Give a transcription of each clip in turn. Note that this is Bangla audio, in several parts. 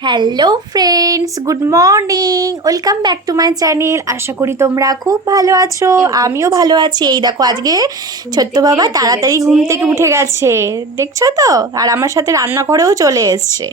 Hello friends good morning welcome back to my channel আশা করি তোমরা খুব ভালো আছো। আমিও ভালো আছি। এই দেখো আজকে ছোট্ট বাবা তাড়াতাড়ি ঘুম থেকে উঠে গেছে। দেখছ তো? আর আমার সাথে রান্নাঘরেও চলে এসছে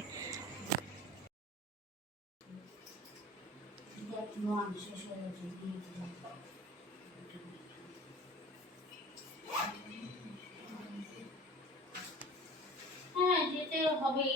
হ্যাঁ যেতে হবেই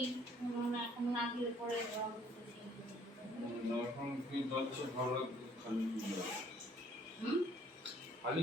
এখন না গেলে পরে আবার তো সেই এখন কি যাচ্ছে ভালো খালি হুম? খালি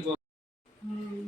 হুম।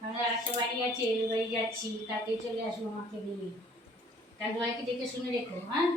আমাদের একটা বাড়ি আছে ওই বাড়ি যাচ্ছি কালকে চলে আসব আমাকে দিয়ে কাল ভাইকে দেখে শুনে রেখো হ্যাঁ?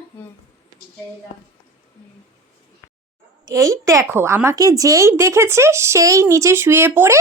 এলাম। এই দেখো, আমাকে যেই দেখেছে সেই নিচে শুয়ে পড়ে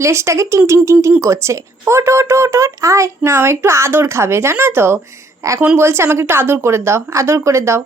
লেজটাকে টিং টিং টিং টিং করছে। ওট ওট ওট ওট, আয় না একটু আদর খাবে, জানো তো? এখন বলছে আমাকে একটু আদর করে দাও, আদর করে দাও।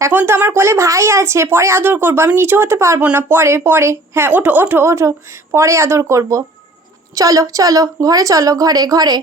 এখন তো আমার কোলে ভাই আছে, পরে আদর করব। আমি নিচু হতে পারব না, পরে পরে। হ্যাঁ ওঠো ওঠো ওঠো, পরে আদর করব। চলো চলো, ঘরে চলো, ঘরে ঘরে।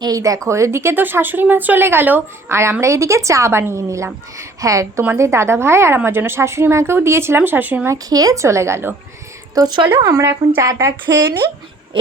এই দেখো, এদিকে তো শাশুড়ি মা চলে গেল, আর আমরা এদিকে চা বানিয়ে নিলাম। হ্যাঁ তোমাদের দাদা ভাই আর আমার জন্য শাশুড়ি মাকেও দিয়েছিলাম, শাশুড়ি মা খেয়ে চলে গেল। তো চলো, আমরা এখন চাটা খেয়ে নিই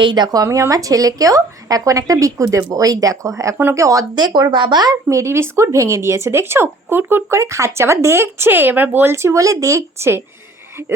এই দেখো, আমি আমার ছেলেকেও এখন একটা বিস্কুট দেবো। ওই দেখো, এখন ওকে অর্ধেক ওর বাবা মেরি বিস্কুট ভেঙে দিয়েছে, দেখছ? কুট কুট করে খাচ্ছে, আবার দেখছে, এবার বলছি বলে দেখছে।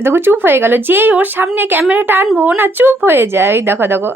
দেখো চুপ হয়ে গেল। যেই ওর সামনে ক্যামেরাটা আনব না চুপ হয়ে যায়। দেখো দেখো।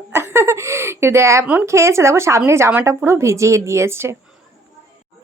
কিন্তু এমন খেয়েছে, দেখো সামনে জামাটা পুরো ভেজে দিয়েছে।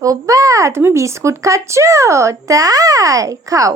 ওব্বা, তুমি বিস্কুট খাচ্ছ? তাই, খাও।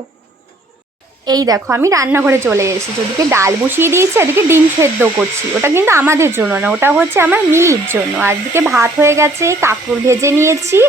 এই দেখো, আমি রান্নাঘরে চলে এসেছি। ওদিকে ডাল বসিয়ে দিয়েছি, এদিকে ডিম সেদ্ধ করছি। ওটা কিন্তু আমাদের জন্য না, ওটা হচ্ছে আমার মিলির জন্য। আর এদিকে ভাত হয়ে গেছে কাকুর ভেজে নিয়েছি,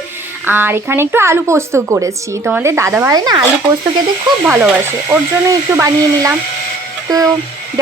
আর এখানে একটু আলু পোস্ত করেছি। তোমাদের দাদাভাই না আলু পোস্ত খেতে খুব ভালোবাসে, ওর জন্য একটু বানিয়ে নিলাম। তো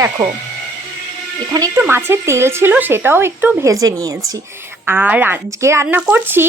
দেখো, এখানে একটু মাছের তেল ছিল, সেটাও একটু ভেজে নিয়েছি। আর আজকে রান্না করছি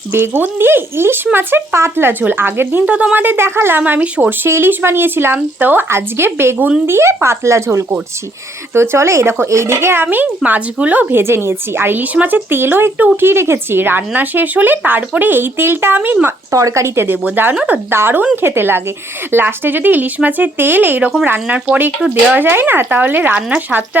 বেগুন দিয়ে ইলিশ মাছের পাতলা ঝোল। আগের দিন তো তোমাদের দেখালাম, আমি সর্ষে ইলিশ বানিয়েছিলাম। তো আজকে বেগুন দিয়ে পাতলা ঝোল করছি। তো চলো এই দেখো, এইদিকে আমি মাছগুলো ভেজে নিয়েছি। আর ইলিশ মাছের তেলও একটু উঠিয়ে রেখেছি। রান্না শেষ হলে তারপরে এই তেলটা আমি তরকারিতে দেবো। জানো তো, দারুণ খেতে লাগে। লাস্টে যদি ইলিশ মাছের তেল এইরকম রান্নার পরে একটু দেওয়া যায় না, তাহলে রান্নার স্বাদটা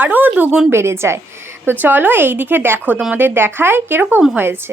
আরও দুগুণ বেড়ে যায়। তো চলো এই দিকে দেখো, তোমাদের দেখায় কীরকম হয়েছে।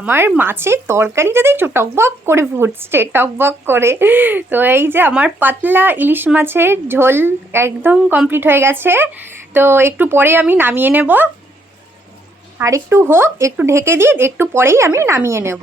আমার মাছের তরকারিটা দেখছ টকবক করে ফুটছে টকবক করে, তো এই যে আমার পাতলা ইলিশ মাছের ঝোল একদম কমপ্লিট হয়ে গেছে। তো একটু পরে আমি নামিয়ে নেব। আর একটু হোক, একটু ঢেকে দিই, একটু পরেই আমি নামিয়ে নেব।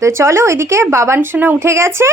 তো চলো ওইদিকে বাবান সোনা উঠে গেছে।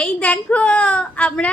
এই দেখো, আমরা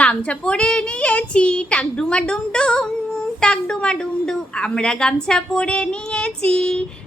গামছা পরে নিয়েছি টাকডুমা ডুমডুম টাকডুমা ডুমডুম আমরা গামছা পরে নিয়েছি।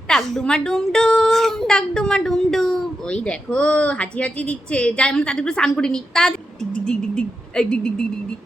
টাকডুমা ডুমডুম টাকডুমা ডুমডুম ওই দেখো, হাঁচি হাঁচি দিচ্ছে। যাই আমরা তাদের স্নান করিনি। তা ডিগ ডিগ ডিগ ডিগ ডিগ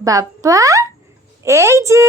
বাপ্পা, এই যে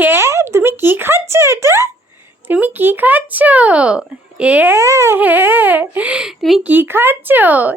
হে তুমি কি খাচ্ছ এটা? তুমি কি খাচ্ছ? এ, হে, তুমি কি খাচ্ছ?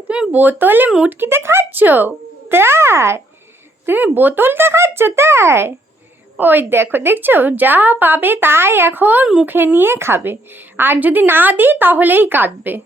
তুমি বোতলে মুটকিতে খাচ্ছ? তাই তুমি বোতলটা খাচ্ছ তাই? ওই দেখো, দেখছ? যা পাবে তাই এখন মুখে নিয়ে খাবে। আর যদি না দিই তাহলেই কাঁদবে।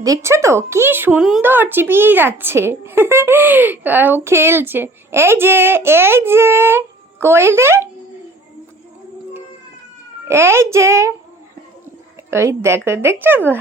দেখছ তো? কি সুন্দর চিপিয়ে যাচ্ছে। ও খেলছে। এই যে এই যে, কই রে? এই যে। ওই দেখো, দেখছ তো?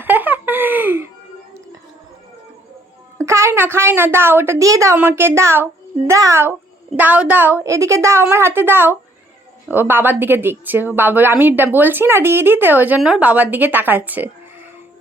খায় না খায় না, দাও, ওটা দিয়ে দাও আমাকে, দাও। দাও দাও দাও, এদিকে দাও, আমার হাতে দাও। ও বাবার দিকে দেখছে। বাবা, আমি বলছি না দিয়ে দিতে ওই জন্য বাবার দিকে তাকাচ্ছে।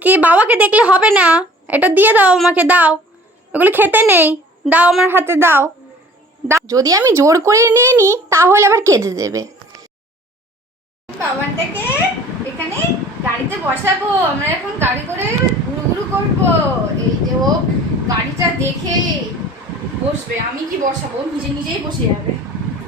কি, বাবাকে দেখলে হবে না? এটা দিয়ে দাও আমাকে, দাও। এগুলো খেতে নেই। দাও আমার হাতে, দাও। যদি আমি জোর করে নিয়ে নিই, তাহলে আবার কেঁদে দেবে। বাবানটাকে এখানে গাড়িতে বসাবো। আমরা এখন গাড়ি করে ঘুরু ঘুরু করব। এই যে ও গাড়িটা দেখে বসবে। আমি কি বসাবো? নিজে নিজেই বসে যাবে।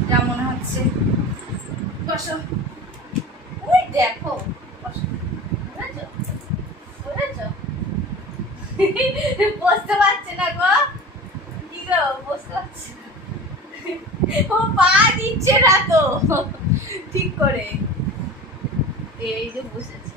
যা মনে হচ্ছে। বসো। ওই দেখো? বসতে পারছে না গো। কি গো? বসতে পারছে ও পা দিচ্ছে না তো। ঠিক করে। এই যে বসেছে।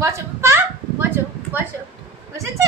বসো, পা। বসো বসো। বসেছ?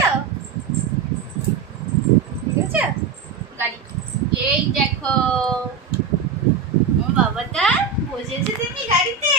আছে এই দেখো। ও বাবাটা বসেছে তুমি গাড়িতে?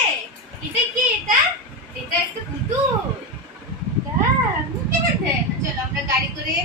এটা কি এটা? এটা একটা পুতুল। মুখে চলো আমরা গাড়ি করে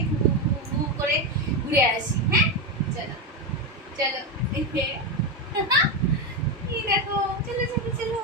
ভু করে ঘুরে আসি হ্যাঁ? চলো চলো। যে। দেখো, চলো চলো চলো।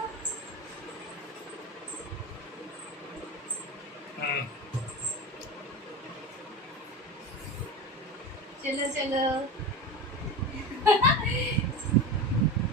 চলো চলো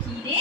কি রে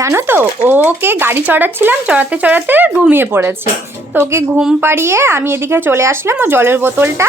জানো তো, ওকে গাড়ি চড়াচ্ছিলাম, চড়াতে চড়াতে ঘুমিয়ে পড়েছে। তো ওকে ঘুম পাড়িয়ে আমি এদিকে চলে আসলাম, ও জলের বোতলটা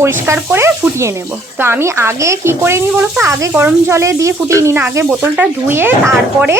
পরিষ্কার করে ফুটিয়ে নেব। তো আমি আগে কি করে নিই বলো তো? আগে গরম জলে দিয়ে ফুটিয়ে নিই না, আগে বোতলটা ধুয়ে তারপরে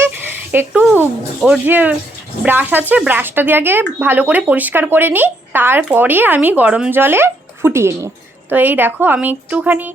একটু ওর যে ব্রাশ আছে, ব্রাশটা দিয়ে আগে ভালো করে পরিষ্কার করে নিই, তারপরে আমি গরম জলে ফুটিয়ে নিই। তো এই দেখো, আমি একটুখানি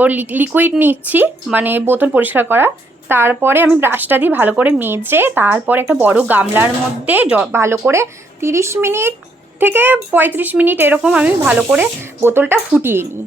ওর লিকুইড নিচ্ছি মানে বোতল পরিষ্কার করা। তারপরে আমি ব্রাশটা দিয়ে ভালো করে মেজে তারপরে একটা বড় গামলার মধ্যে ভালো করে তিরিশ মিনিট থেকে পঁয়ত্রিশ মিনিট এরকম আমি ভালো করে বোতলটা ফুটিয়ে নিই।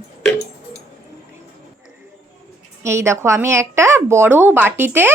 এই দেখো, আমি একটা বড় বাটিতে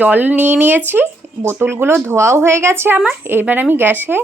জল নিয়ে নিয়েছি, বোতলগুলো ধোয়াও হয়ে গেছে আমার। এবার আমি গ্যাসে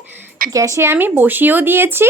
গ্যাসে আমি বসিয়েও দিয়েছি,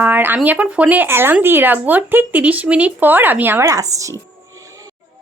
আর আমি এখন ফোনে অ্যালার্ম দিয়ে রাখব, ঠিক তিরিশ মিনিট পর আমি আবার আসছি।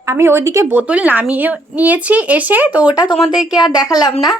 আমি ওইদিকে বোতল নামিয়ে নিয়েছি এসে, তো ওটা তোমাদেরকে আর দেখালাম না।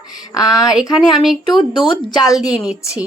এখানে আমি একটু দুধ, জাল দিয়ে নিচ্ছি।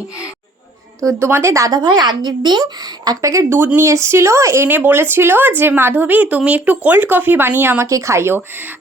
তো তোমাদের দাদাভাই আগের দিন এক প্যাকেট দুধ নিয়ে এসেছিল, এনে বলেছিল যে, মাধবী, তুমি একটু কোল্ড কফি বানিয়ে আমাকে খাইও।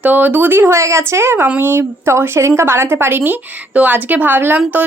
তো দুদিন হয়ে গেছে, আমি তো সেদিনকে বানাতে পারিনি। তো আজকে ভাবলাম তো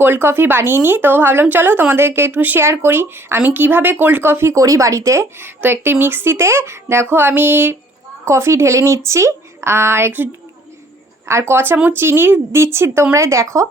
কোল্ড কফি বানিয়ে নিই তো ভাবলাম, চলো তোমাদেরকে একটু শেয়ার করি, আমি কীভাবে কোল্ড কফি করি বাড়িতে? তো একটি মিক্সিতে, দেখো আমি কফি ঢেলে নিচ্ছি আর একটু, আর ক চামচ চিনি দিচ্ছি, তোমরাই দেখো।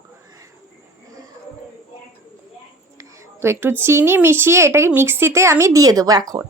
তো একটু চিনি মিশিয়ে এটাকে মিক্সিতে আমি দিয়ে দেবো এখন।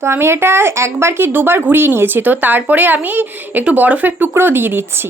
তো আমি এটা একবার কি দুবার ঘুরিয়ে নিয়েছি, তো তারপরে আমি একটু বরফের টুকরো দিয়ে দিচ্ছি।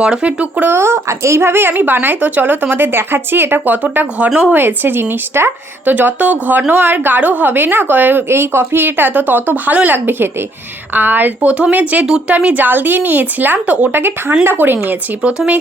বরফের টুকরো। এইভাবেই আমি বানাই। তো চলো তোমাদের দেখাচ্ছি এটা কতটা ঘন হয়েছে জিনিসটা। তো যত ঘন আর গাঢ় হবে না এই কফিটা, তো তত ভালো লাগবে খেতে। আর প্রথমে যে দুধটা আমি জাল দিয়ে নিয়েছিলাম, তো ওটাকে ঠান্ডা করে নিয়েছি। প্রথমে,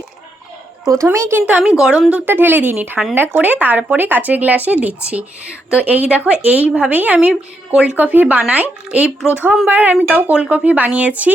প্রথমেই কিন্তু আমি গরম দুধটা ঢেলে দিইনি, ঠান্ডা করে তারপরে কাচের গ্লাসে দিচ্ছি। তো এই দেখো, এইভাবেই আমি কোল্ড কফি বানাই। এই প্রথমবার আমি তাও কোল্ড কফি বানিয়েছি।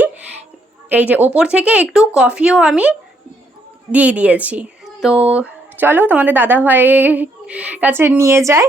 এই যে ওপর থেকে একটু কফিও আমি দিয়ে দিয়েছি। তো চলো তোমাদের দাদাভাইয়ের কাছে নিয়ে যাই।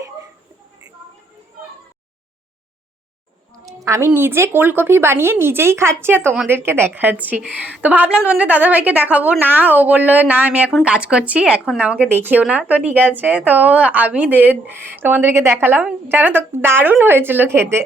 আমি নিজে কোল্ড কফি বানিয়ে নিজেই খাচ্ছি আর তোমাদেরকে দেখাচ্ছি। তো ভাবলাম তোমাদের দাদাভাইকে দেখাবো। না ও বলল না আমি এখন কাজ করছি এখন আমাকে দেখিও না। তো ঠিক আছে তো আমি দে- তোমাদেরকে দেখালাম। জানো তো দারুণ হয়েছিল খেতে।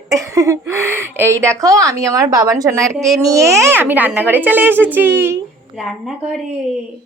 এই দেখো আমি আমার বাবান সোনারকে নিয়ে আমি রান্নাঘরে চলে এসেছি। রান্নাঘরে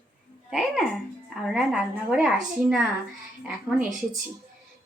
তাই না? আমরা রান্নাঘরে আসি না এখন এসেছি।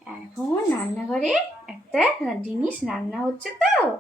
এখন রান্নাঘরে একটা জিনিস রান্না হচ্ছে তো।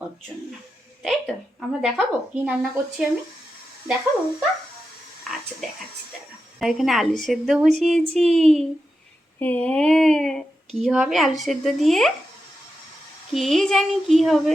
ওর জন্য। তাই তো? আমরা দেখাবো? কি রান্না করছি আমি? দেখাবো বাবা আচ্ছা দেখাচ্ছি আর এখানে আলু সেদ্ধ বসিয়েছি। হ্যাঁ কি হবে আলু সেদ্ধ দিয়ে? কি জানি কি হবে।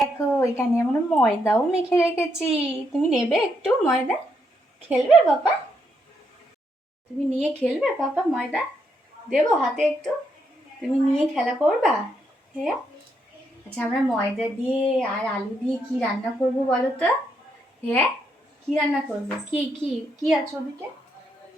দেখো, এখানে আমরা ময়দাও মেখে রেখেছি। তুমি নেবে একটু ময়দা? খেলবে বাবা তুমি নিয়ে খেলবে বাবা ময়দা? দেবো হাতে একটু। তুমি নিয়ে খেলা করবা? হ্যাঁ? আচ্ছা আমরা ময়দা দিয়ে আর আলু দিয়ে কি রান্না করব বলো তো? হ্যাঁ? কি রান্না করব? কি কি কি আছে ওদিকে?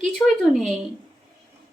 কিছুই তো নেই।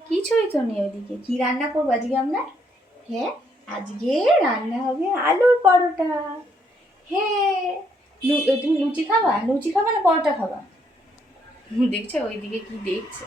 কিছুই তো নেই ওদিকে। কি রান্না করব আজকে আমরা? হ্যাঁ আজকে রান্না হবে আলুর পরোটা। হ্যাঁ। তুমি লুচি খাবা? লুচি খাবা না পরোটা খাবা? দেখছ ওইদিকে কি দেখছ?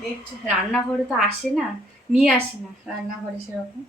দেখছ, রান্নাঘরে তো আসে না, নিয়ে আসে না। রান্নাঘরে সেরকম।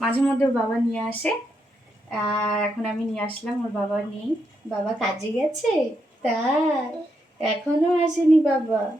মাঝে মধ্যে বাবা নিয়ে আসে। আর এখন আমি নিয়ে আসলাম, ওর বাবা নেই। বাবা কাজে গেছে? তাই? এখনও আসেনি বাবা।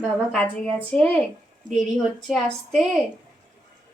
বাবা কাজে গেছে, দেরি হচ্ছে আসতে।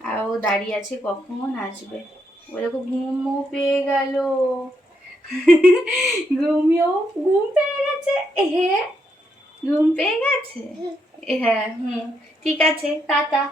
আর ও দাঁড়িয়ে আছে কখন আসবে? ও দেখো ঘুমও পেয়ে গেল। ঘুমিয়েও, ঘুম পেয়ে গেছে? হে ঘুম পেয়ে গেছে? হ্যাঁ হুম, ঠিক আছে তাতা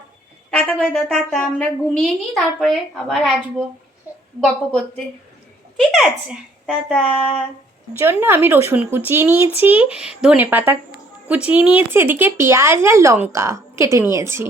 টাটা করে দাও, টাটা। আমরা ঘুমিয়ে নিই, তারপরে আবার আসব। গল্প করতে। ঠিক আছে, টাটা। জন্য আমি রসুন কুচিয়ে নিয়েছি, ধনে পাতা কুচিয়ে নিয়েছি, এদিকে পেঁয়াজ আর লঙ্কা কেটে নিয়েছি।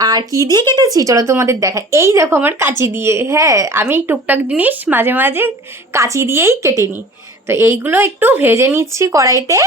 আর কি দিয়ে কেটেছি? চলো তোমাদের দেখা এই দেখো আমার কাঁচি দিয়ে। হ্যাঁ আমি টুকটাক জিনিস মাঝে মাঝে কাঁচি দিয়েই কেটে নিই। তো এইগুলো একটু ভেজে নিচ্ছি কড়াইতে।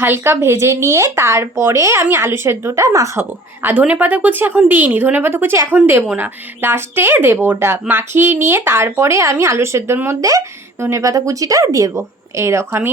হালকা ভেজে নিয়ে তারপরে আমি আলু সেদ্ধটা মাখাবো। আর ধনে পাতা কুচি এখন দিইনি, ধনে পাতা কুচি এখন দেবো না। লাস্টে দেবো ওটা। মাখিয়ে নিয়ে তারপরে আমি আলু সেদ্ধর মধ্যে ধনে পাতা কুচিটা দেবো। এই দেখো, আমি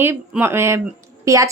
পেঁয়াজ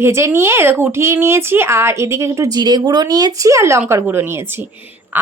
ভেজে নিয়ে দেখো উঠিয়ে নিয়েছি, আর এদিকে একটু জিরে গুঁড়ো নিয়েছি, আর লঙ্কার গুঁড়ো নিয়েছি।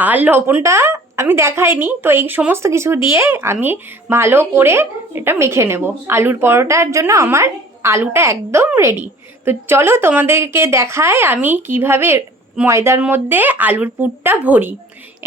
আর লবণটা আমি দেখাইনি, তো এই সমস্ত কিছু দিয়ে আমি ভালো করে এটা মেখে নেব। আলুর পরোটার জন্য আমার আলুটা একদম রেডি তো চলো তোমাদেরকে দেখায় আমি কীভাবে ময়দার মধ্যে আলুর পুরটা ভরি।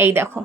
এই দেখো।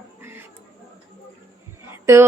তো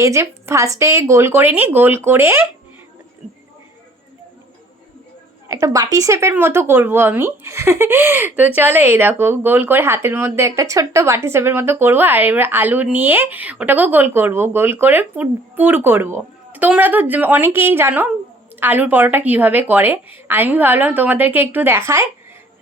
এই যে ফার্স্টে গোল করে নিই, গোল করে একটা বাটি শেপের মতো করব আমি। তো চলো এই দেখো, গোল করে হাতের মধ্যে একটা ছোট্ট বাটি শেপের মতো করব আর এবার আলু নিয়ে ওটাকেও গোল করব। গোল করে পুর পুর করব। তোমরা তো অনেকেই জানো আলুর পরোটা কীভাবে করে, আমি ভাবলাম তোমাদেরকে একটু দেখায়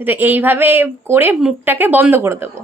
তো এইভাবে করে মুখটাকে বন্ধ করে দেবো।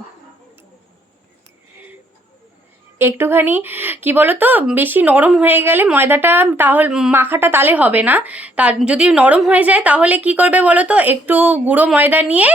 একটুখানি, কি বলো তো বেশি নরম হয়ে গেলে ময়দাটা তাহলে, মাখাটা তালে হবে না। তার, যদি নরম হয়ে যায় তাহলে কি করবে বলো তো একটু গুঁড়ো ময়দা নিয়ে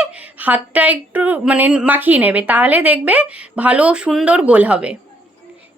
হাতটা একটু মানে মাখিয়ে নেবে, তাহলে দেখবে ভালো সুন্দর গোল হবে।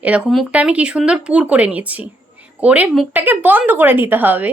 এরকম মুখটা আমি কি সুন্দর পুর করে নিয়েছি। করে মুখটাকে বন্ধ করে দিতে হবে।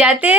যাতে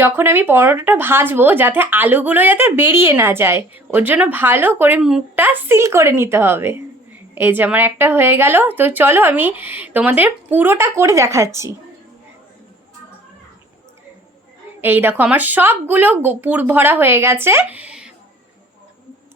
যখন আমি পরোটাটা ভাজবো, যাতে আলুগুলো যাতে বেরিয়ে না যায়। ওর জন্য ভালো করে মুখটা সিল করে নিতে হবে। এই যে আমার একটা হয়ে গেল। তো চলো আমি তোমাদের পুরোটা করে দেখাচ্ছি। এই দেখো আমার সবগুলো পুর ভরা হয়ে গেছে।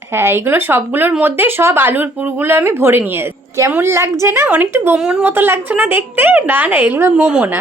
হ্যাঁ এইগুলো সবগুলোর মধ্যে সব আলুর পুরগুলো আমি ভরে নিয়ে কেমন লাগছে না? অনেকটা মোমোর মতো লাগছে না দেখতে? না না, এগুলো মোমো না।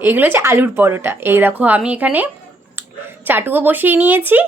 এগুলো হচ্ছে আলুর পরোটা। এই দেখো, আমি এখানে চাটুও বসিয়ে নিয়েছি।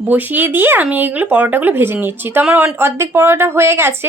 বসিয়ে দিয়ে আমি এগুলো, পরোটাগুলো ভেজে নিচ্ছি। তো আমার অর্ধেক পরোটা হয়ে গেছে।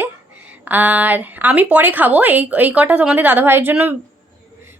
আর আমি পরে খাব। এই এই কটা তোমাদের দাদাভাইয়ের জন্য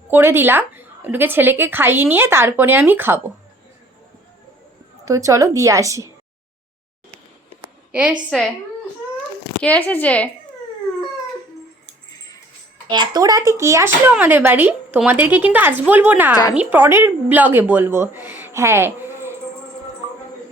করে দিলাম। ওটুকে ছেলেকে খাইয়ে নিয়ে তারপরে আমি খাব। তো চলো, দিয়ে আসি। এসছে। কে এসেছে? এত রাতে কে আসলো আমাদের বাড়ি? তোমাদেরকে কিন্তু আজ বলব না আমি পরের ব্লগে বলব। হ্যাঁ।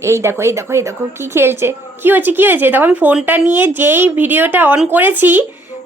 এই দেখো এই দেখো এই দেখো কি খেলছে? কি হয়েছে কি হয়েছে? তখন আমি ফোনটা নিয়ে যেই ভিডিওটা অন করেছি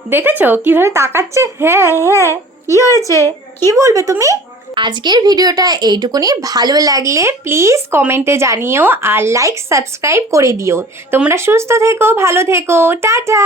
দেখেছ? কীভাবে তাকাচ্ছে? হ্যাঁ হ্যাঁ। কি হয়েছে? কি বলবে তুমি? আজকের ভিডিওটা এইটুকুনি। ভালো লাগলে প্লিজ কমেন্টে জানিও আর লাইক সাবস্ক্রাইব করে দিও। তোমরা সুস্থ থেকো ভালো থেকো। টাটা!